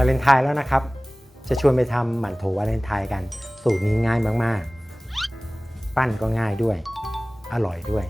วาเลนไทน์แล้วนะครับ จะชวนไปทำหมั่นโถวาเลนไทน์กัน สูตรนี้ง่ายมากๆ ปั้นก็ง่ายด้วย อร่อยด้วย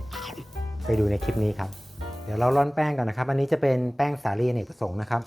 ไปดูในคลิปนี้ครับ เดี๋ยวเราร่อนแป้งก่อนนะครับ อันนี้จะเป็นแป้งสาลีเนกประสงค์นะครับ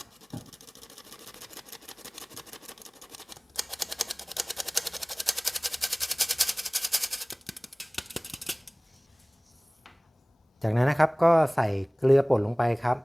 จากนั้นนะครับก็ใส่เกลือป่นลงไปครับ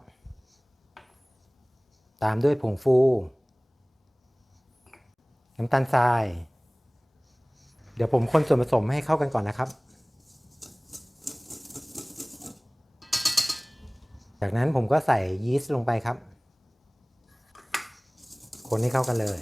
ตามด้วยผงฟู น้ำตาลทราย เดี๋ยวผมคนส่วนผสมให้เข้ากันก่อนนะครับ จากนั้นผมก็ใส่ยีสต์ลงไปครับ คนให้เข้ากันเลย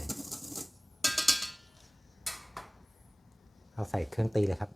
เราใส่เครื่องตีเลยครับ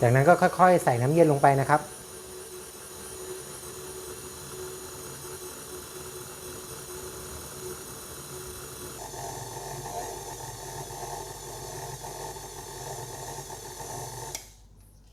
จากนั้นก็ค่อยๆ ใส่น้ำเย็นลงไปนะครับ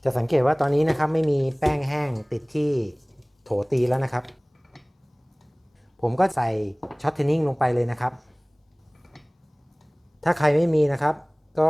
จะสังเกตว่าตอนนี้นะครับไม่มีแป้งแห้งติดที่โถตีแล้วนะครับ ผมก็ใส่ช็อตเทนนิ่งลงไปเลยนะครับ ถ้าใครไม่มีนะครับ ก็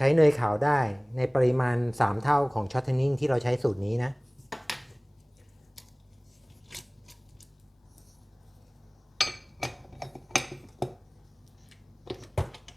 ใช้เนยขาวได้ในปริมาณ 3 เท่าของช็อตเทนนิ่งที่เราใช้สูตรนี้นะ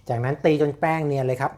จากนั้นตีจนแป้งเนียนเลยครับ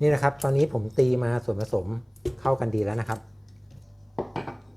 นี่นะครับ ตอนนี้ผมตีมาส่วนผสมเข้ากันดีแล้วนะครับ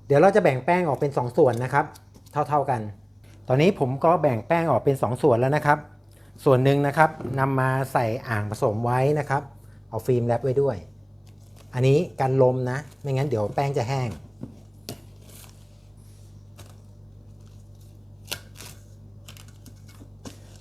เดี๋ยวเราจะแบ่งแป้งออกเป็น 2 ส่วนนะครับ เท่าๆกัน ตอนนี้ผมก็แบ่งแป้งออกเป็น 2 ส่วนแล้วนะครับ ส่วนหนึ่งนะครับนำมาใส่อ่างผสมไว้นะครับ เอาฟิล์มแรปไว้ด้วย อันนี้กันลมนะ ไม่งั้นเดี๋ยวแป้งจะแห้ง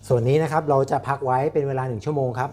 ส่วนนี้นะครับเราจะพักไว้เป็นเวลา 1 ชั่วโมงครับ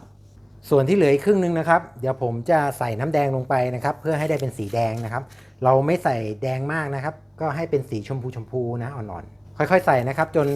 ส่วนที่เหลืออีกครึ่งหนึงนะครับ เดี๋ยวผมจะใส่น้ำแดงลงไปนะครับ เพื่อให้ได้เป็นสีแดงนะครับ เราไม่ใส่แดงมากนะครับ ก็ให้เป็นสีชมพูชมพูนะอ่อนๆค่อยๆ ใส่นะครับ จน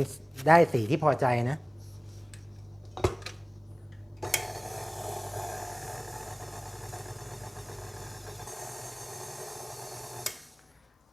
ได้สีที่พอใจนะ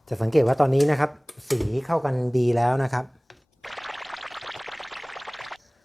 จะสังเกตว่าตอนนี้นะครับ สีเข้ากันดีแล้วนะครับ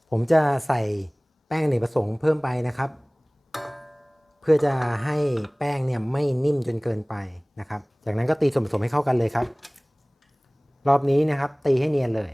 ผมจะใส่ แป้งอเนกประสงค์เพิ่มไปนะครับ เพื่อจะให้แป้งเนี่ยไม่นิ่มจนเกินไปนะครับ จากนั้นก็ตีส่วนผสมให้เข้ากันเลยครับ รอบนี้นะครับ ตีให้เนียนเลย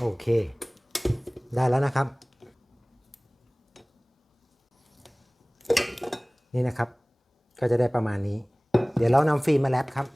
โอเค ได้แล้วนะครับ นี่นะครับ ก็จะได้ประมาณนี้ เดี๋ยวเรานำฟิล์มมาแรปครับ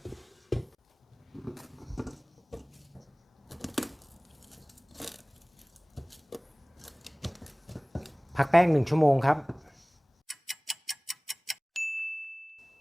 พักแป้ง 1 ชั่วโมงครับ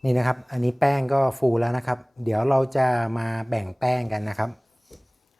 นี่นะครับ อันนี้แป้งก็ฟูแล้วนะครับ เดี๋ยวเราจะมาแบ่งแป้งกันนะครับ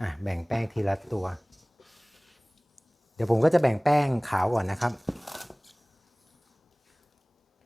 อะแบ่งแป้งทีละตัว เดี๋ยวผมก็จะแบ่งแป้งขาวก่อนนะครับ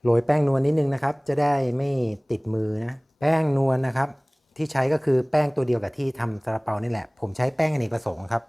โรยแป้งนวลนิดนึงนะครับ จะได้ไม่ติดมือนะ แป้งนวลนะครับ ที่ใช้ก็คือแป้งตัวเดียวกับที่ทำซาลาเปานี่แหละ ผมใช้แป้งอเนกประสงค์ครับ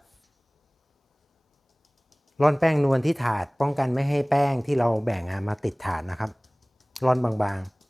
ร่อนแป้งนวลที่ถาดป้องกันไม่ให้แป้งที่เราแบ่งมาติดถาดนะครับ ร่อนบางๆ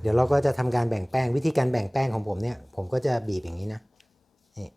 เดี๋ยวเราก็จะทำการแบ่งแป้งวิธีการแบ่งแป้งของผมเนี่ย ผมก็จะบีบอย่างนี้นะนี่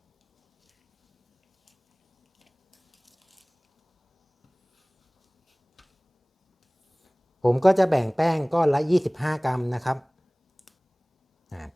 ผมก็จะแบ่งแป้งก้อนละ 25 กรัมนะครับ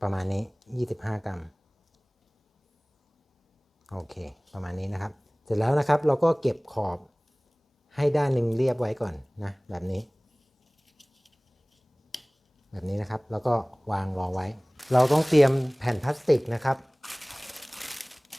ประมาณนี้ 25 กรัม โอเค ประมาณนี้นะครับ เสร็จแล้วนะครับเราก็เก็บขอบให้ด้านหนึ่งเรียบไว้ก่อนนะแบบนี้ แบบนี้นะครับแล้วก็วางรองไว้ เราต้องเตรียมแผ่นพลาสติกนะครับ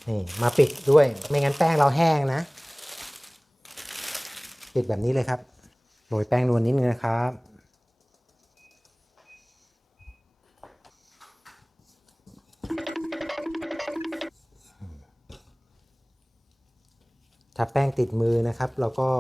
นี่มาปิดด้วยไม่งั้นแป้งเราแห้งนะ ปิดแบบนี้เลยครับโรยแป้งนวลนิดนึงนะครับ ถ้าแป้งติดมือนะครับเราก็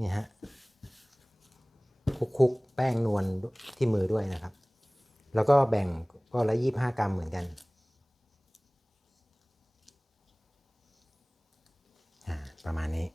นี่ฮะคลุกๆแป้งนวลที่มือด้วยนะครับ แล้วก็แบ่งก็ละยี่ห้ากรัมเหมือนกันประมาณนี้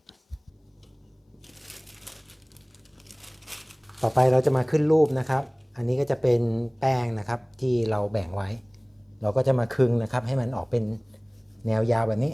ต่อไปเราจะมาขึ้นรูปนะครับ อันนี้ก็จะเป็นแป้งนะครับที่เราแบ่งไว้ เราก็จะมาคึงนะครับ ให้มันออกเป็นแนวยาวแบบนี้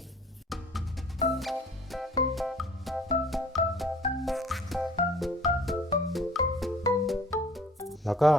แล้วก็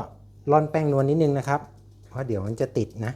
ร่อนแป้งนวลนิดนึงนะครับ เพราะเดี๋ยวมันจะติดนะ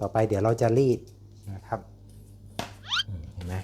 ต่อไปเดี๋ยวเราจะรีดนะครับเห็นไหม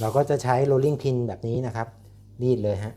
เราก็จะใช้โรลลิ่งพินแบบนี้นะครับ รีดเลยฮะ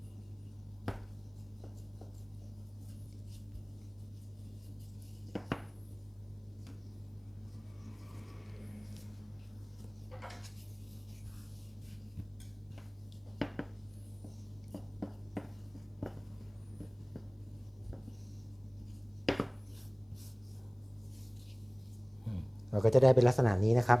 เราก็จะได้เป็นลักษณะนี้นะครับ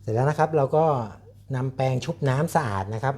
เสร็จแล้วนะครับเราก็นำแปรงชุบน้ำสะอาดนะครับ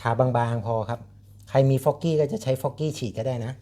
ทาบางๆพอครับ ใครมีฟอกกี้ก็จะใช้ฟอกกี้ฉีดก็ได้นะ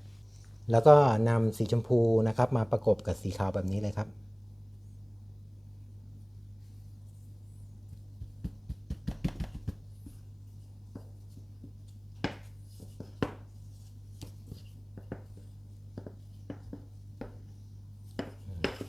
แล้วก็นำสีชมพูนะครับ มาประกบกับสีขาวแบบนี้เลยครับ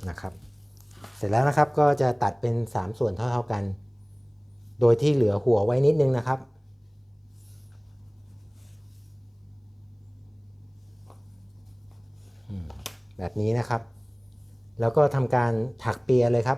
นะครับ สร็จแล้วนะครับก็จะตัดเป็น 3 ส่วนเท่าๆกัน โดยที่เหลือหัวไว้นิดนึงนะครับ แบบนี้นะครับ แล้วก็ทำการถักเปียเลยครับ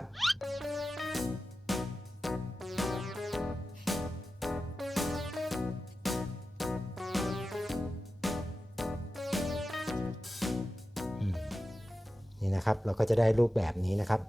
นี่นะครับเราก็จะได้รูปแบบนี้นะครับ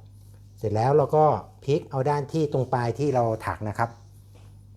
ร็จแล้วเราก็พลิกเอาด้านที่ตรงปลายที่เราถักนะครับ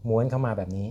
ม้วนเข้ามาแบบนี้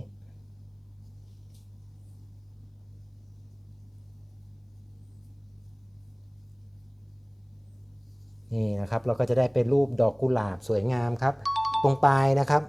นี่นะครับเราก็จะได้เป็นรูปดอกกุหลาบสวยงามครับ ตรงปลายนะครับ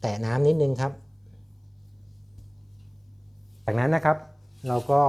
แตะน้ำนิดนึงครับ จากนั้นนะครับเราก็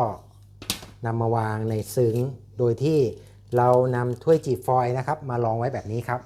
นำมาวางในซึ้งโดยที่เรานำถ้วยจีบฟอยนะครับ มารองไว้แบบนี้ครับ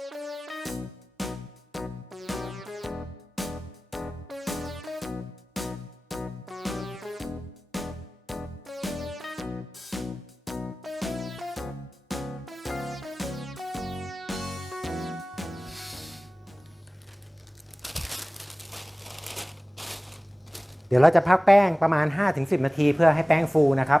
เดี๋ยวเราจะพักแป้งประมาณ 5-10 นาทีเพื่อให้แป้งฟูนะครับ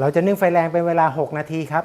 เราจะนึ่งไฟแรงเป็นเวลา 6 นาทีครับ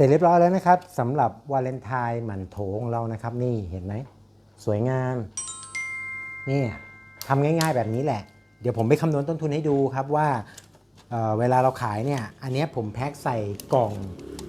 ร็จเรียบร้อยแล้วนะครับสำหรับวาเลนไทน์หมันโถของเรานะครับ นี่เห็นไหมสวยงามนี่ทำง่ายๆแบบนี้แหละ เดี๋ยวผมไปคำนวณต้นทุนให้ดูครับว่าเเวลาเราขายเนี่ย อันนี้ผมแพ็คใส่กล่อง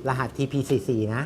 รหัส TP44 นะ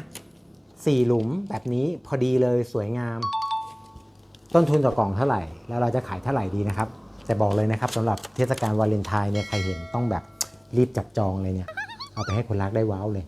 4หลุมแบบนี้พอดีเลยสวยงาม ต้นทุนต่อกล่องเท่าไหร่ แล้วเราจะขายเท่าไหร่ดีนะครับ แต่บอกเลยนะครับสำหรับเทศกาลวาเลนไทน์เนี่ยใครเห็นต้องแบบรีบจับจองเลยเนี่ย เอาไปให้คนรักได้ว้าวเลย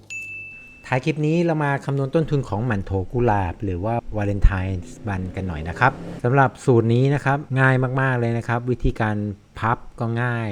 ท้ายคลิปนี้เรามาคำนวณต้นทุนของหมันโถกุหลาบ หรือว่าวาเลนไทน์บันกันหน่อยนะครับสำหรับสูตรนี้นะครับง่ายมากๆเลยนะครับ วิธีการพับก็ง่าย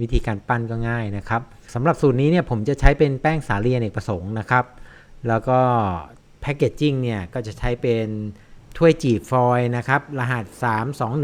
วิธีการปั้นก็ง่ายนะครับสำหรับสูตรนี้เนี่ยผมจะใช้เป็นแป้งสาลีอเนกประสงค์นะครับ แล้วก็แพคเกจจิ้งเนี่ยก็จะใช้เป็นถ้วยจีบฟอยนะครับ รหัส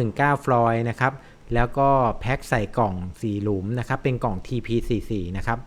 3219 ฟลอยนะครับ แล้วก็แพ็คใส่กล่อง4หลุมนะครับ เป็นกล่อง TP44 นะครับ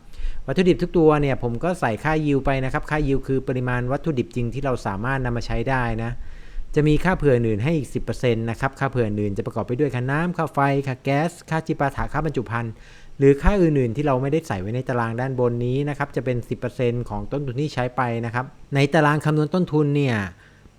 วัตถุดิบทุกตัวเนี่ยผมก็ใส่ค่ายิวไปนะครับ ค่ายิวคือปริมาณวัตถุดิบจริงที่เราสามารถนำมาใช้ได้นะ จะมีค่าเผื่ออื่นให้อีก 10%นะครับ ค่าเผื่ออื่นจะประกอบไปด้วยค่าน้ำค่าไฟ ค่าแก๊ส ค่าจิปาถะค่าบรรจุภัณฑ์ หรือค่าอื่นๆที่เราไม่ได้ใส่ไว้ในตารางด้านบนนี้นะครับ จะเป็น 10%ของต้นทุนที่ใช้ไปนะครับ ในตารางคำนวณต้นทุนเนี่ย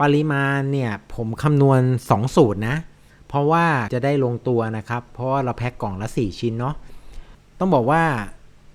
ปริมาณเนี่ยผมคำนวณ 2 สูตรนะ เพราะว่าจะได้ลงตัวนะครับ เพราะว่าเราแพ็คกล่องละ 4 ชิ้นเนาะ ต้องบอกว่า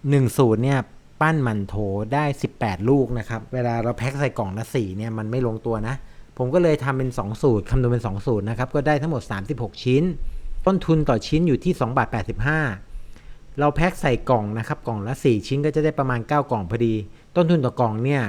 1สูตรเนี่ยปั้นมันโถได้ 18 ลูกนะครับ เวลาเราแพ็คใส่กล่องละ4เนี่ยมันไม่ลงตัวนะ ผมก็เลยทำเป็น 2 สูตรคำนวณเป็น 2 สูตรนะครับ ก็ได้ทั้งหมด 36 ชิ้น ต้นทุนต่อชิ้นอยู่ที่2บาท85 เราแพ็คใส่กล่องนะครับ กล่องละ 4 ชิ้นก็จะได้ประมาณ 9 กล่องพอดี ต้นทุนต่อกล่องเนี่ย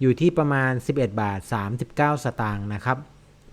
อยู่ที่ประมาณ 11 บาท 39 สตางค์นะครับ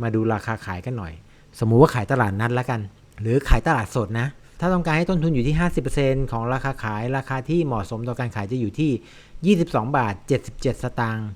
มาดูราคาขายกันหน่อย สมมุติว่าขายตลาดนัดแล้วกัน หรือขายตลาดสดนะ ถ้าต้องการให้ต้นทุนอยู่ที่ 50%ของราคาขายราคาที่เหมาะสมต่อการขายจะอยู่ที่ 22 บาท 77 สตางค์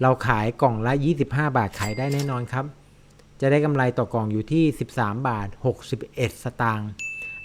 เราขายกล่องละ 25 บาทขายได้แน่นอนครับ จะได้กำไรต่อกล่องอยู่ที่ 13 บาท 61 สตางค์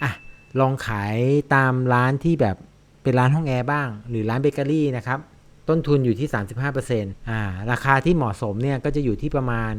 อะลองขายตามร้านที่แบบเป็นร้านห้องแอร์บ้าง หรือร้านเบเกอรี่นะครับ ต้นทุนอยู่ที่ 35%อ่าราคาที่เหมาะสมเนี่ยก็จะอยู่ที่ประมาณ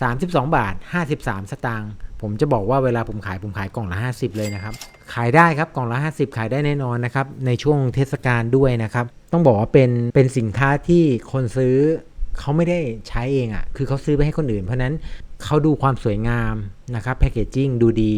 32 บาท 53 สตางค์ผมจะบอกว่าเวลาผมขายผมขายกล่องละ 50 เลยนะครับ ขายได้ครับกล่องละ 50 ขายได้แน่นอนนะครับ ในช่วงเทศกาลด้วยนะครับ ต้องบอกว่าเป็นเป็นสินค้าที่คนซื้อเขาไม่ได้ใช้เองอะ่ะ คือเขาซื้อไปให้คนอื่น เพราะนั้นเขาดูความสวยงามนะครับแพคเกจจิ้งดูดี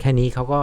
แค่นี้เขาก็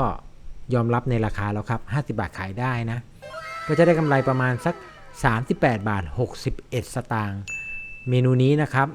ยอมรับในราคาแล้วครับ 50 บาทขายได้นะ ก็จะได้กำไรประมาณสัก 38 บาท 61 สตางค์ เมนูนี้นะครับ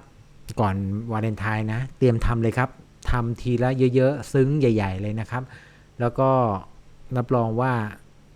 ก่อนวาเลนไทน์นะ เตรียมทำเลยครับทำทีละเยอะๆ ซึ้งใหญ่ ๆ เลยนะครับ แล้วก็รับรองว่า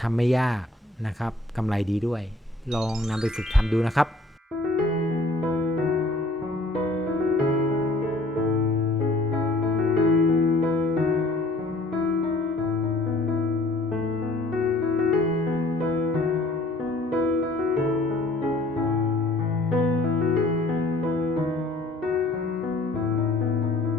ทำไม่ยากนะครับกำไรดีด้วย ลองนำไปฝึกทำดูนะครับ